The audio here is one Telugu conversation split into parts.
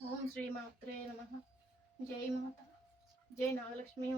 ఓం శ్రీ మాత్రే నమ. జై మాత. జై నాగలక్ష్మి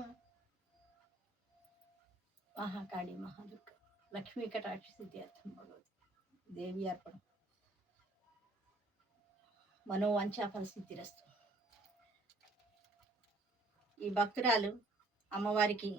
మహాకాళి మహాదుర్గ. లక్ష్మీ కటాక్ష సిద్ధి అర్థం భగవతి. దేవి అర్పణ. మనోవంచా ఫలసిద్ధిరస్తు ఈ భక్తురాలు అమ్మవారికి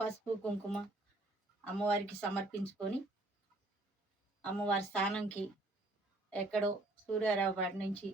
పసుపు కుంకుమ అమ్మవారికి సమర్పించుకొని అమ్మవారి స్థానంకి ఎక్కడో సూర్యారావుపేట నుంచి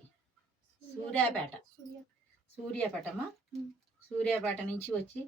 సూర్యాపేట. సూర్య. సూర్యాపేటమా? ఉమ్. సూర్యాపేట నుంచి వచ్చి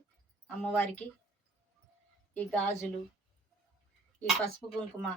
అమ్మవారికి ఈ గాజులు ఈ పసుపు కుంకుమ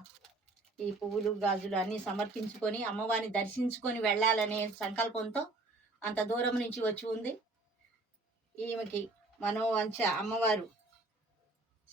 ఈ పువ్వులు గాజులు అన్నీ సమర్పించుకొని అమ్మవారిని దర్శించుకొని వెళ్ళాలనే సంకల్పంతో అంత దూరం నుంచి వచ్చి ఉంది. ఈమెకి మనోవంచ అమ్మవారు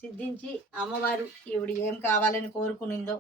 సిద్ధించి అమ్మవారు ఈవిడ ఏం కావాలని కోరుకునిందో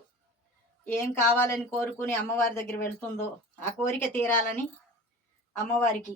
ఏం కావాలని కోరుకుని అమ్మవారి దగ్గర వెళ్తుందో ఆ కోరిక తీరాలని అమ్మవారికి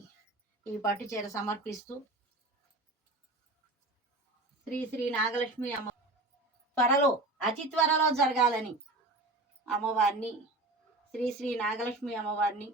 ఈ పట్టు చీర సమర్పిస్తూ శ్రీ శ్రీ నాగలక్ష్మి అమ్మ త్వరలో అతి త్వరలో జరగాలని అమ్మవారిని శ్రీ శ్రీ నాగలక్ష్మి అమ్మవారిని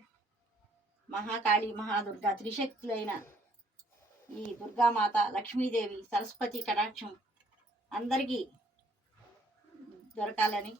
మహాకాళి మహాదుర్గా త్రిశక్తులైన ఈ దుర్గామాత లక్ష్మీదేవి సరస్వతి కటాక్షం అందరికీ దొరకాలని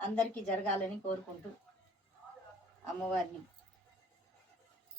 అందరికీ జరగాలని కోరుకుంటూ అమ్మవారిని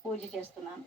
పూజ చేస్తున్నాను.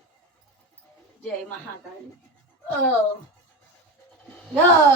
జై మహాకాళి.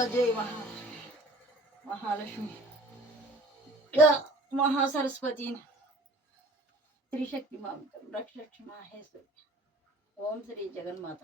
జై మహా మహాలక్ష్మి. మహాసరస్వతి. త్రిశక్తి మామితం రక్షలక్ష్మి మహేశ్వరి. ఓం శ్రీ జగన్మాత.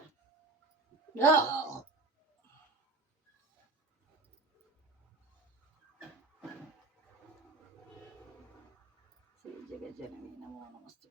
శ్రీ జగజ్జనని నమో నమస్తే.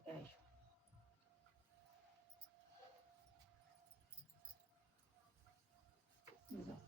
నిర్దేశం నిజం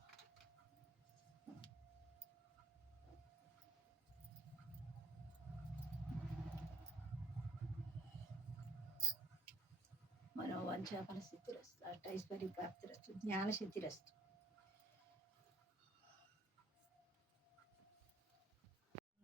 సిద్ధిరస్తు ఫలసిద్ధిరస్తు అష్టైశ్వర్య ప్రాప్తిరస్తు జ్ఞాన సిద్ధిరస్తు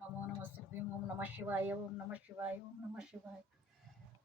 నమో నమ శ్రీ ఓం నమ శివాయ ఓం నమ శివాయ ఓం నమ శివాయ.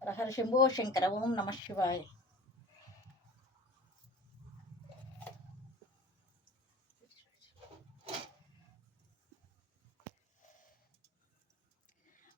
హరహర శంభో శంకర ఓం నమ శివాయ.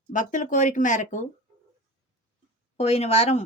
భక్తుల కోరిక మేరకు పోయిన వారం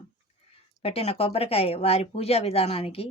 పెట్టిన కొబ్బరికాయ వారి పూజా విధానానికి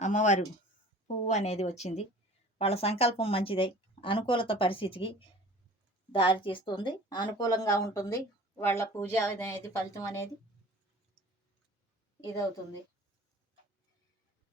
అమ్మవారు పువ్వు అనేది వచ్చింది. వాళ్ళ సంకల్పం మంచిదై అనుకూలత పరిస్థితికి దారి తీస్తుంది. అనుకూలంగా ఉంటుంది. వాళ్ళ పూజ అనేది ఫలితం అనేది ఇదవుతుంది.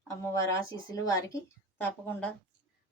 అమ్మవారి ఆశీస్సులు వారికి తప్పకుండా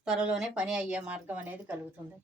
త్వరలోనే పని అయ్యే మార్గం అనేది కలుగుతుంది.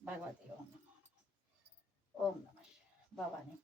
భగవతి ఓం ఓం నమ. భవానీ.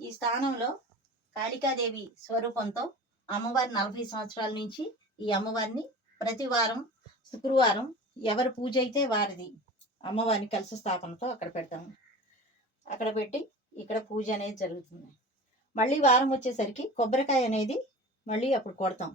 ఈ స్థానంలో కాళికాదేవి స్వరూపంతో అమ్మవారి నలభై సంవత్సరాల నుంచి ఈ అమ్మవారిని ప్రతి వారం శుక్రవారం ఎవరి పూజ అయితే వారిది. అమ్మవారిని కలిసి స్థాపనతో అక్కడ పెడతాము అక్కడ పెట్టి ఇక్కడ పూజ అనేది జరుగుతుంది. మళ్ళీ వారం వచ్చేసరికి కొబ్బరికాయ అనేది మళ్ళీ అప్పుడు కొడతాం.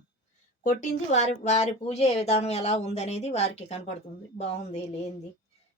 కొట్టింది వారి వారి పూజ విధానం ఎలా ఉందనేది వారికి కనపడుతుంది. బాగుంది లేనిది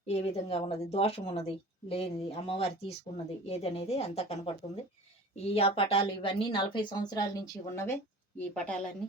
ఏ విధంగా ఉన్నది దోషం ఉన్నది లేనిది అమ్మవారి తీసుకున్నది ఏది అనేది అంతా కనపడుతుంది. ఈ ఆ పటాలు ఇవన్నీ నలభై సంవత్సరాల నుంచి ఉన్నవే ఈ పటాలన్నీ.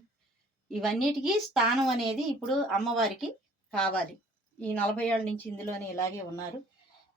ఇవన్నిటికీ స్థానం అనేది ఇప్పుడు అమ్మవారికి కావాలి. ఈ నలభై ఏళ్ళ నుంచి ఇందులోనే ఇలాగే ఉన్నారు.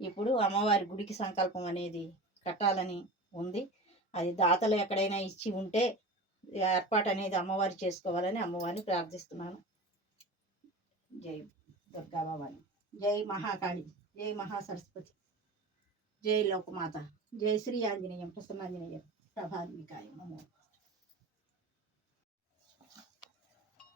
ఇప్పుడు అమ్మవారి గుడికి సంకల్పం అనేది కట్టాలని ఉంది. అది దాతలు ఎక్కడైనా ఇచ్చి ఉంటే ఏర్పాటు అనేది అమ్మవారి చేసుకోవాలని అమ్మవారిని ప్రార్థిస్తున్నాను. జై దుర్గా భవాని. జై మహాకాళి. జై మహాసరస్వతి. జై లోకమాత. జై శ్రీ ఆంజనేయం ప్రసన్నాంజనేయం. ప్రభాన్వికాయ నమో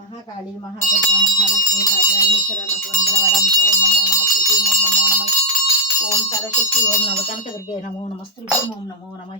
మహాకాళి మహాదుర్గ మహాలక్ష్మి రాజరాజేశ్వర పూర్ణ ఓం నమో నమ శ్రీ ఓం నమో నమ. ఓం సర్వశక్తి ఓం నవకనక దుర్గే నమో నమ. స్త్రీ ఓం నమో నమ.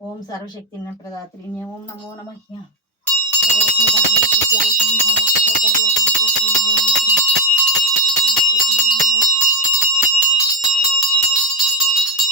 ఓం సర్వశక్తి ప్రదాత్రిణ్య ఓం నమో నమ.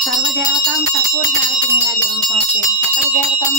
సర్వదేవతాం కర్పూరహారతి నిరాజనం సంస్థ సకల దేవతాం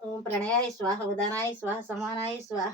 ఓం ప్రణయాయ స్వాహ ఉదనాయ స్వాహ సమానాయ స్వాహ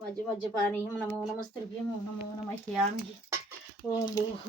మధ్య మధ్య పానీయం నమో నమస్త్రిభ్యం ఓం నమో నమ హ్యామి ఓం భూః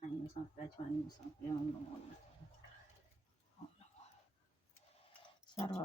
పానీయం సమర్పయామి, పానీయం సమర్పయామి, ఓం నమో నమః. ఓం నమో. సర్వ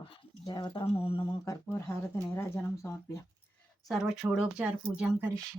దేవతాం ఓం నమో కర్పూర హారతి నీరాజనం సమర్ప్య సర్వ షోడోపచార పూజాం కరిష్య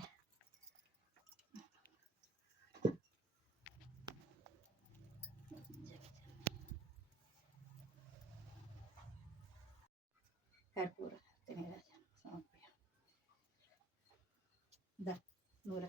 ద నూర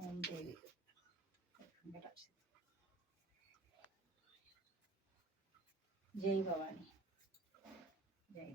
ఓం దేవి జై భవాని జై